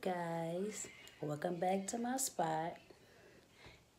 guys? Welcome back to my spot.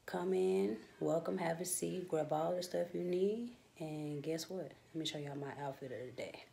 Come in welcome have a seat grab all the stuff you need and guess what? Let me show y'all my outfit of the day.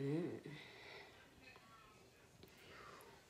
Mm.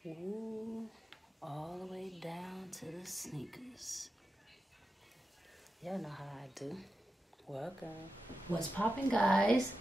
Ooh, all the way down to the sneakers. Y'all know how i do. Welcome. What's popping guys?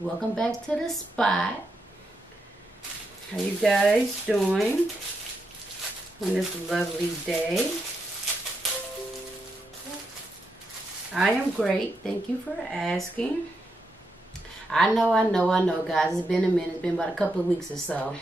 Welcome back to the spot how you guys doing on this lovely day? I am great. Thank you for asking. I know, I know, I know, guys. It's been a minute. It's been about a couple of weeks or so.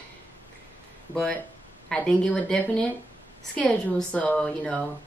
But I didn't give a definite schedule, so, you know,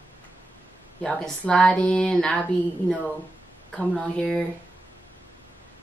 y'all can slide in. I'll be, you know, coming on here.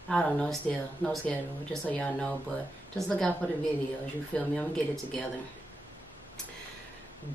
I don't know still. No schedule, just so y'all know. But just look out for the videos. You feel me? I'm gonna get it together.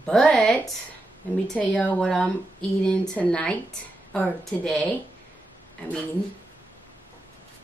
But let me tell y'all what I'm eating tonight or today. I mean,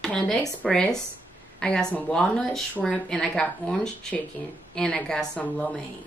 Panda Express. I got some walnut shrimp and I got orange chicken and I got some lo mein.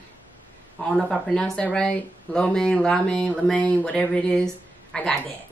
I don't know if I pronounced that right. Lo mein, la mein, la mein, whatever it is. I got that.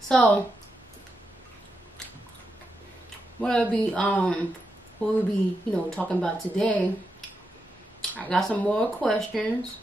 So, what I'll be um what we'll be, you know, talking about today. I got some more questions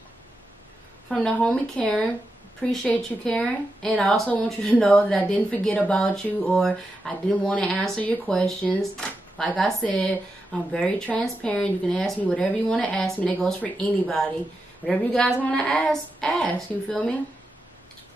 from the homie Karen. Appreciate you, Karen. And I also want you to know that I didn't forget about you or I didn't want to answer your questions. Like I said, I'm very transparent. You can ask me whatever you want to ask me. That goes for anybody. Whatever you guys want to ask, ask. You feel me?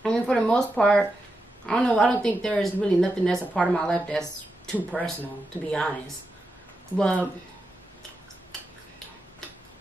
I mean, for the most part, I don't know. I don't think there is really nothing that's a part of my life that's too personal, to be honest. But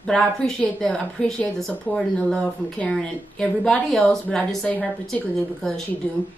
but I appreciate the appreciate the support and the love from Karen and everybody else. But I just say her particularly because she do,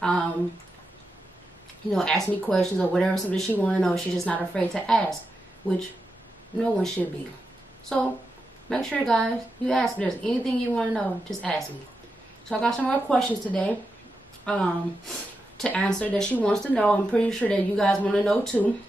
um, you know, ask me questions or whatever something she want to know. She's just not afraid to ask, which no one should be. So make sure, guys, you ask. If there's anything you want to know, just ask me. So I got some more questions today um, to answer that she wants to know. I'm pretty sure that you guys want to know too.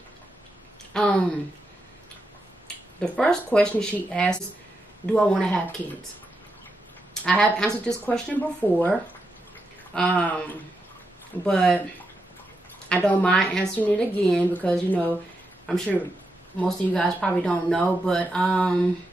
Um, the first question she asks, do I want to have kids? I have answered this question before, um, but I don't mind answering it again because, you know, I'm sure most of you guys probably don't know, but um,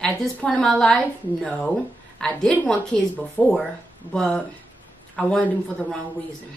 at this point in my life, no. I did want kids before, but I wanted them for the wrong reason.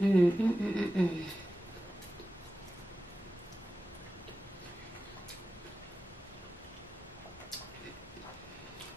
Mm -mm -mm,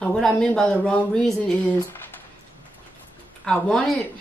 What I mean by the wrong reason is I wanted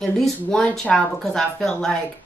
at least one child because I felt like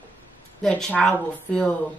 that child will fill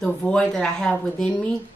the void that I have within me.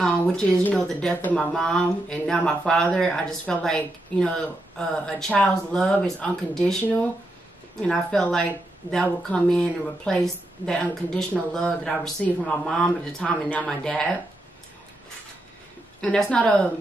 Um, which is, you know, the death of my mom and now my father. I just felt like, you know, uh, a child's love is unconditional. And I felt like that would come in and replace that unconditional love that I received from my mom at the time and now my dad and that's not a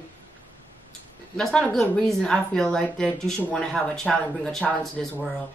that's not a good reason I feel like that you should want to have a child and bring a child into this world.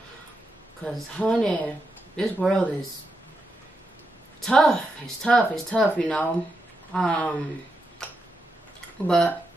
Cause honey, this world is tough. It's tough. It's tough, you know. Um, but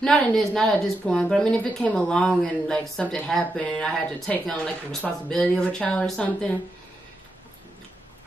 not in this, not at this point. But I mean, if it came along and like something happened, I had to take on like the responsibility of a child or something.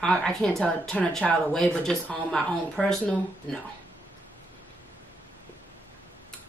I, I can't tell turn a child away, but just on my own personal, no.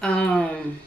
Um.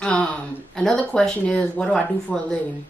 Um, another question is, what do I do for a living?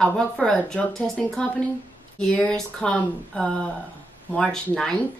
I work for a drug testing company. Years come uh, March 9th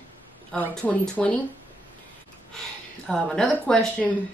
of 2020. Um, another question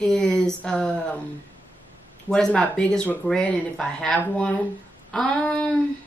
is um, what is my biggest regret and if I have one? Um,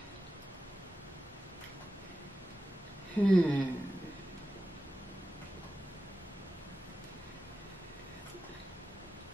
hmm.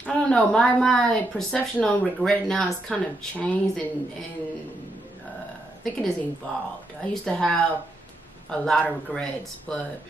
I don't know. My my perception on regret now has kind of changed and and uh, think it has evolved. I used to have a lot of regrets, but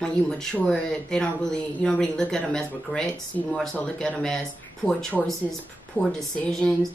when you mature, they don't really you don't really look at them as regrets. You more so look at them as poor choices, poor decisions,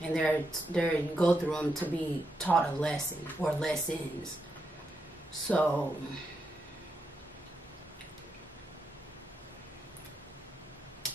and they're they're you go through them to be taught a lesson or lessons. So.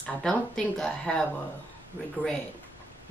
I don't think I have a regret.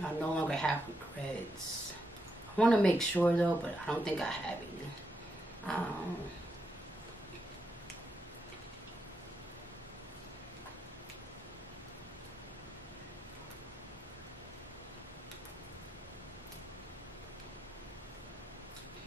I no longer have regrets. I want to make sure though, but I don't think I have any. Um,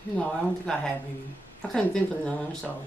no, I don't think I have any. I couldn't think of none, so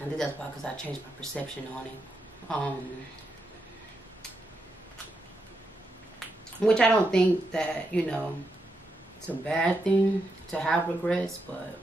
I think that's why, because I changed my perception on it. Um, which I don't think that, you know, it's a bad thing to have regrets, but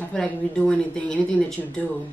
I feel like if you do anything, anything that you do,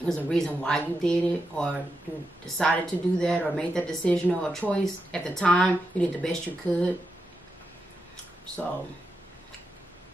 there's a reason why you did it, or you decided to do that, or made that decision or choice at the time. You did the best you could. So,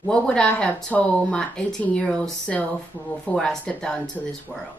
what would I have told my 18 year old self before I stepped out into this world?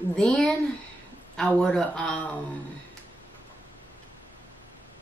Then I would have um,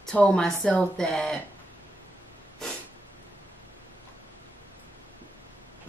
told myself that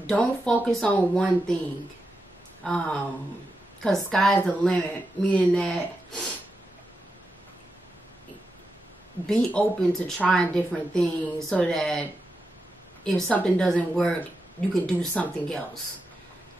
don't focus on one thing. Um, cause sky's the limit, meaning that be open to trying different things so that if something doesn't work, you can do something else.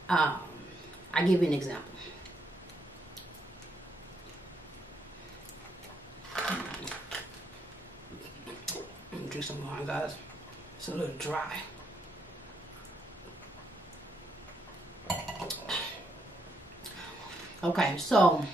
Um, I give you an example. drink some wine, guys. It's a little dry. Okay, so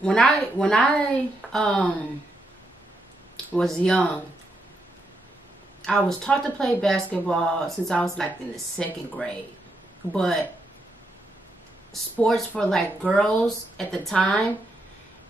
when I when I um was young, I was taught to play basketball since I was like in the second grade. But sports for like girls at the time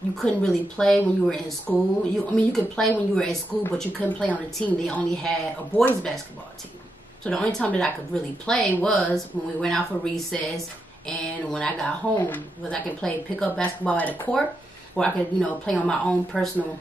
you couldn't really play when you were in school. You, I mean, you could play when you were at school, but you couldn't play on a team. They only had a boys basketball team. So the only time that I could really play was when we went out for recess and when I got home, was I could play pickup basketball at a court, or I could, you know, play on my own personal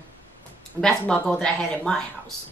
basketball goal that I had at my house.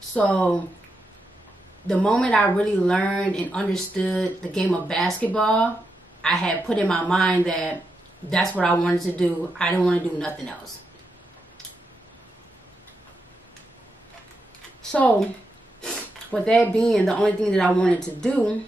So the moment I really learned and understood the game of basketball, I had put in my mind that that's what I wanted to do. I didn't want to do nothing else. So, with that being the only thing that I wanted to do,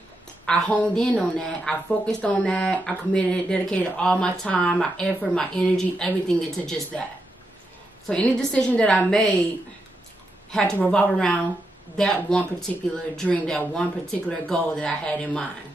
I honed in on that. I focused on that. I committed, dedicated all my time, my effort, my energy, everything into just that. So, any decision that I made had to revolve around that one particular dream, that one particular goal that I had in mind.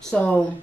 So,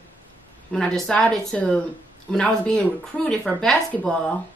when I decided to, when I was being recruited for basketball,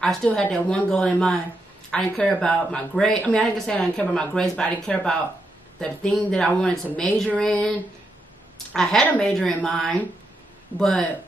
I still had that one goal in mind. I didn't care about my grade. I mean, I didn't say I didn't care about my grades, but I didn't care about the thing that I wanted to major in. I had a major in mind, but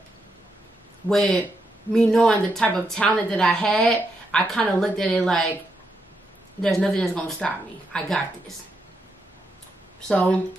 with me knowing the type of talent that I had, I kind of looked at it like, there's nothing that's going to stop me. I got this. So,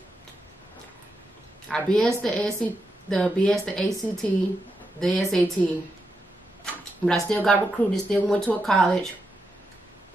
I BS the SC, the BS, the ACT, the SAT. But I still got recruited, still went to a college,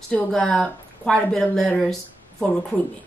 still got quite a bit of letters for recruitment.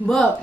But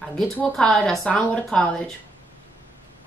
I get to a college, I sign with a college.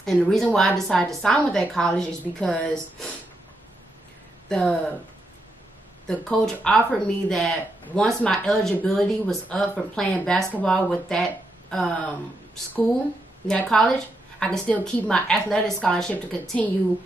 And the reason why I decided to sign with that college is because the the coach offered me that once my eligibility was up for playing basketball with that um, school, that college, I could still keep my athletic scholarship to continue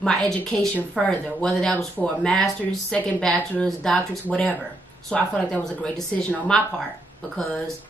my education further, whether that was for a master's, second bachelor's, doctorates, whatever. So I felt like that was a great decision on my part because,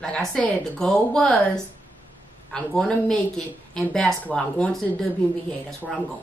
like I said, the goal was I'm going to make it in basketball. I'm going to the WNBA. That's where I'm going.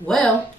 Well,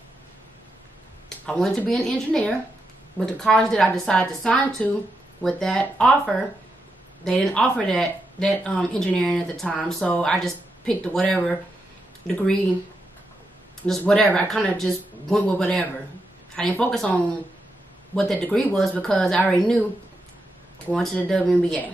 I wanted to be an engineer. But the college that I decided to sign to with that offer, they didn't offer that that um, engineering at the time, so I just picked whatever degree, just whatever. I kind of just went with whatever. I didn't focus on what that degree was because I already knew going to the WNBA.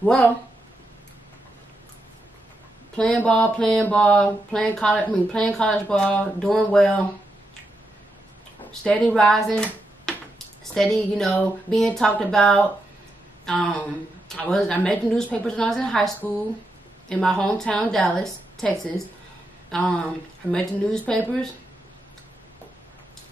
Well, playing ball, playing ball, playing college. I mean, playing college ball, doing well, steady rising, steady. You know, being talked about. Um, I was I made the newspapers when I was in high school, in my hometown, Dallas, Texas. Um, I made the newspapers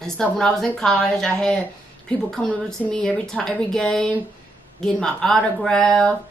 and stuff when I was in college. I had people coming up to me every time, every game, getting my autograph,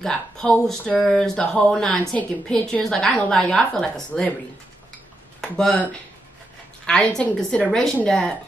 got posters, the whole nine, taking pictures. Like I ain't gonna lie, y'all, I feel like a celebrity. But I didn't take in consideration that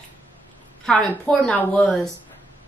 how important I was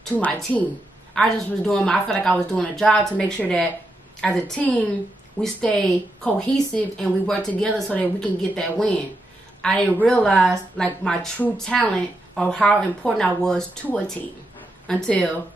to my team. I just was doing my, I felt like I was doing a job to make sure that as a team we stay cohesive and we work together so that we can get that win. I didn't realize like my true talent or how important I was to a team until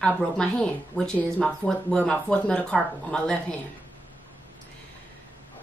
I broke my hand, which is my fourth well my fourth metacarpal on my left hand.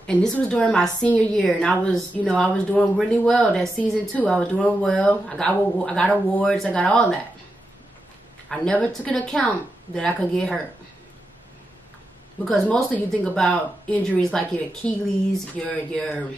And this was during my senior year, and I was, you know, I was doing really well that season too. I was doing well. I got I got awards. I got all that. I never took an account that I could get hurt. Because mostly you think about injuries like your Achilles, your your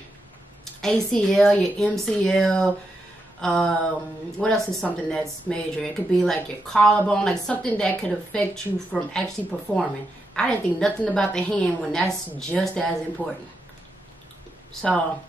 ACL, your MCL. Um, what else is something that's major? It could be like your collarbone, like something that could affect you from actually performing. I didn't think nothing about the hand when that's just as important. So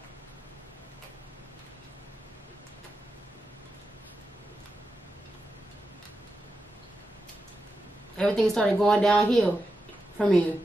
everything started going downhill for me.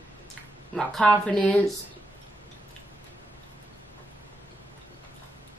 My confidence,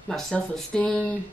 my self esteem,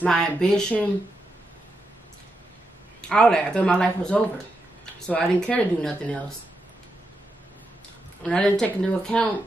my ambition, all that. I thought my life was over. So I didn't care to do nothing else. And I didn't take into account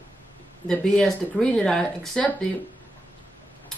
the BS degree that I accepted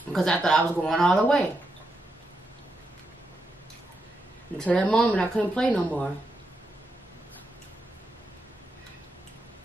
because I thought I was going all the way. Until that moment, I couldn't play no more.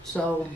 So,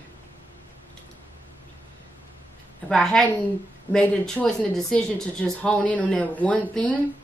if I hadn't made a choice and a decision to just hone in on that one thing,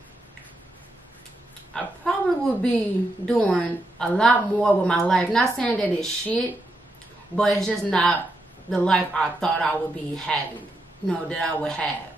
I probably would be doing a lot more with my life. Not saying that it's shit, but it's just not the life I thought I would be having, you know, that I would have.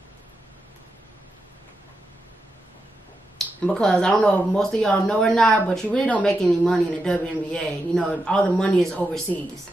because I don't know if most of y'all know or not, but you really don't make any money in the WNBA. You know, all the money is overseas.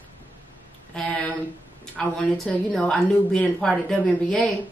And I wanted to, you know, I knew being part of WNBA,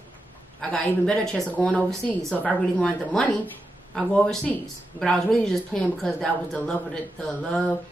I got even better chance of going overseas. So if I really wanted the money, I go overseas. But I was really just playing because that was the love of the, the love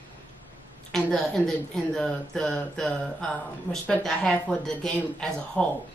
and the and the and the the the um, respect I have for the game as a whole.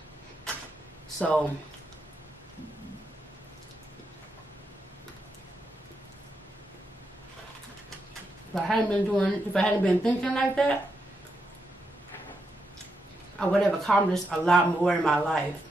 So If I hadn't been doing, if I hadn't been thinking like that, I would have accomplished a lot more in my life.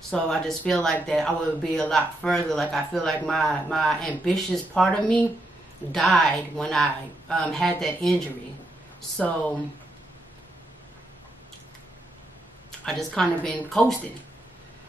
So I just feel like that I would be a lot further. Like I feel like my my ambitious part of me died when I um, had that injury. So I just kind of been coasting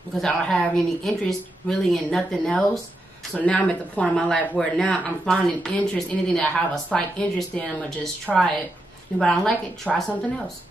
because I don't have any interest really in nothing else. So now I'm at the point in my life where now I'm finding interest, anything that I have a slight interest in, I'm going to just try it. If I don't like it, try something else.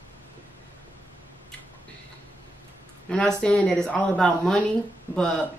I'm not saying that it's all about money, but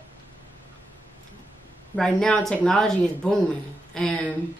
right now technology is booming and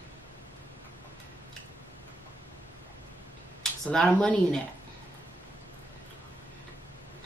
it's a lot of money in that.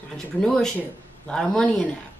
Entrepreneurship, a lot of money in that.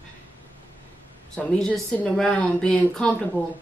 So me just sitting around being comfortable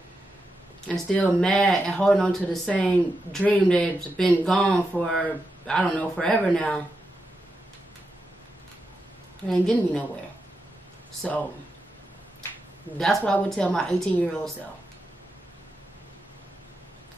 and still mad and holding on to the same dream that's been gone for I don't know forever now. It ain't getting me nowhere. So that's what I would tell my 18 year old self.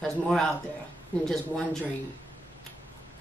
There's more out there than just one dream.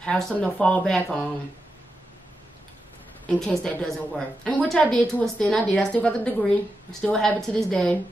Have something to fall back on in case that doesn't work. And which I did to a extent. I did. I still got the degree. I still have it to this day.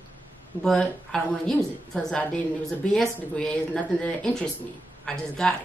But I don't want to use it because I didn't. It was a BS degree. It's nothing that interests me. I just got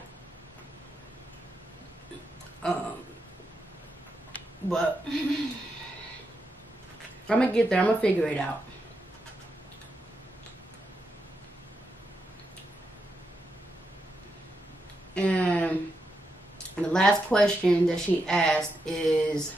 it. Um, but I'm gonna get there. I'm gonna figure it out. And the last question that she asked is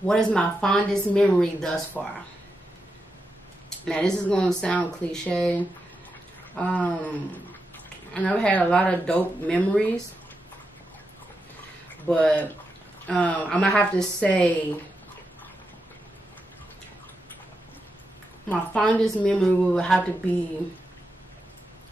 What is my fondest memory thus far? Now, this is going to sound cliche. Um, and I've had a lot of dope memories. But um, I'm going to have to say my fondest memory will have to be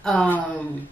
um,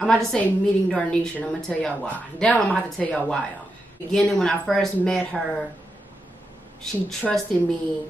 I'm about to say meeting Darnisha. I'm gonna tell y'all why. Then I'm gonna have to tell y'all why. Beginning when I first met her, she trusted me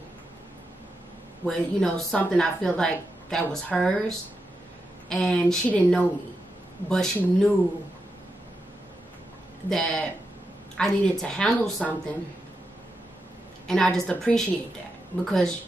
with you know something I feel like that was hers, and she didn't know me, but she knew that I needed to handle something, and I just appreciate that because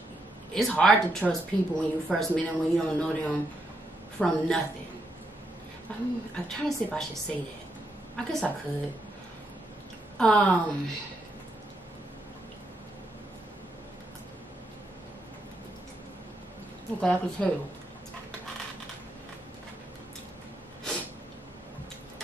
it's hard to trust people when you first meet them when you don't know them from nothing. I'm, I'm trying to see if I should say that. I guess I could. Um, okay, I can tell.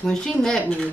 When she met me,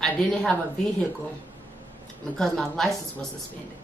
I didn't have a vehicle because my license was suspended.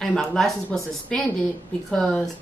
And my license was suspended because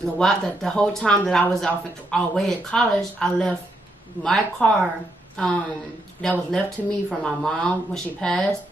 the that the whole time that I was off away at college, I left my car um, that was left to me from my mom when she passed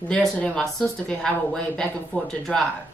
there so that my sister could have a way back and forth to drive.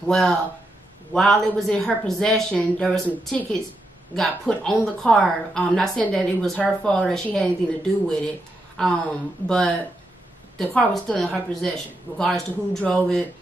Well, while it was in her possession, there were some tickets got put on the car. I'm um, not saying that it was her fault or she had anything to do with it, um, but the car was still in her possession, regardless to who drove it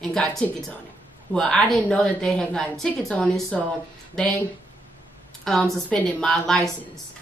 and got tickets on it. Well, I didn't know that they had gotten tickets on it, so they um, suspended my license.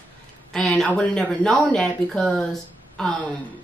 And I would have never known that because um,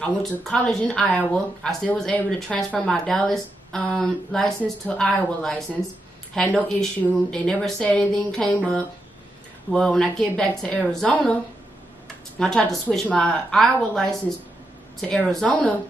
I went to college in Iowa. I still was able to transfer my Dallas um, license to Iowa license. Had no issue. They never said anything came up. Well, when I get back to Arizona, I tried to switch my Iowa license to Arizona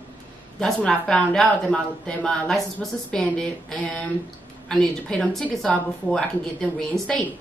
that's when I found out that my that my license was suspended and I needed to pay them tickets off before I can get them reinstated.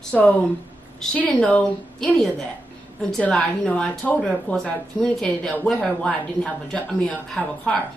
So she didn't know any of that until I, you know, I told her. Of course, I communicated that with her why I didn't have a job. I mean, uh, have a car.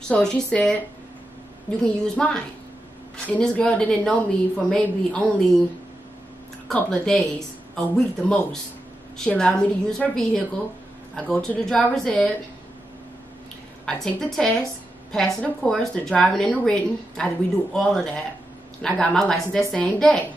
So she said, "You can use mine." And this girl didn't know me for maybe only a couple of days, a week the most. She allowed me to use her vehicle. I go to the driver's ed I take the test, pass it of course, the driving and the written. I to redo all of that. And I got my license that same day.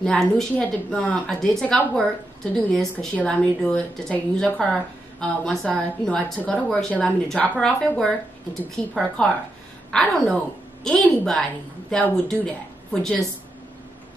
Now I knew she had to, um, I did take out work to do this because she allowed me to do it, to take use her car. Uh, once I, you know, I took her to work, she allowed me to drop her off at work and to keep her car. I don't know anybody that would do that for just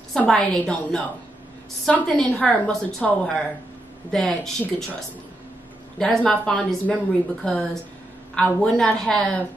somebody they don't know. Something in her must have told her that she could trust me. That is my fondest memory because I would not have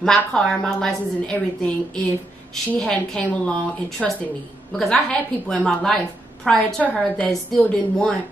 my car, my license, and everything if she hadn't came along and trusted me. Because I had people in my life prior to her that still didn't want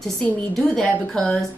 to see me do that because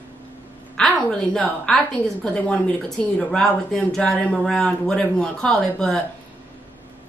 I don't really know. I think it's because they wanted me to continue to ride with them, drive them around, whatever you want to call it. But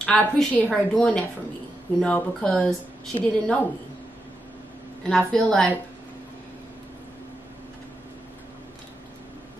I appreciate her doing that for me, you know, because she didn't know me. And I feel like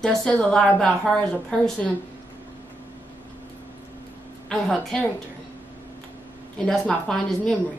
that says a lot about her as a person and her character. And that's my fondest memory.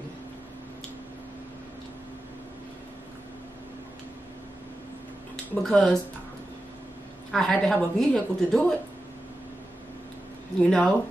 Because I had to have a vehicle to do it. You know?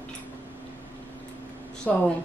So,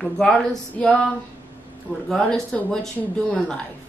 regardless, y'all, regardless to what you do in life,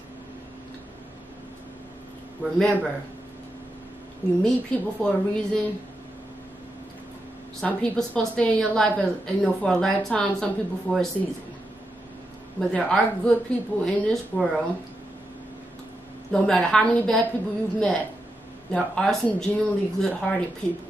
Remember, you meet people for a reason. Some people supposed to stay in your life as you know for a lifetime. Some people for a season. But there are good people in this world. No matter how many bad people you've met, there are some genuinely good-hearted people.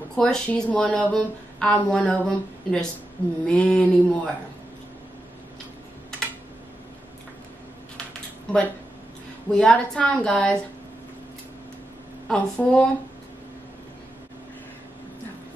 Of course, she's one of them. I'm one of them, and there's many more. But we out of time, guys. I'm full.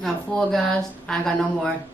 I'm full, guys. I ain't got no more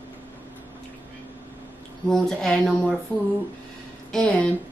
room to add no more food. And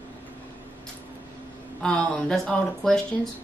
um, that's all the questions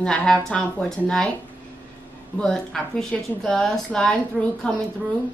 and I have time for tonight. But I appreciate you guys sliding through, coming through.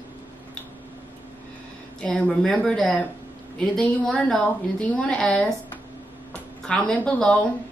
And remember that anything you want to know, anything you want to ask, comment below.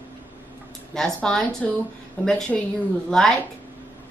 That's fine too. But make sure you like,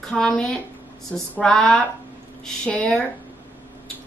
comment, subscribe, share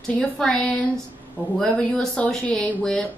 to your friends or whoever you associate with.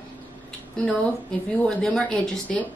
You know, if you or them are interested.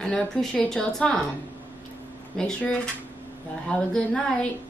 And I appreciate your time. Make sure y'all have a good night.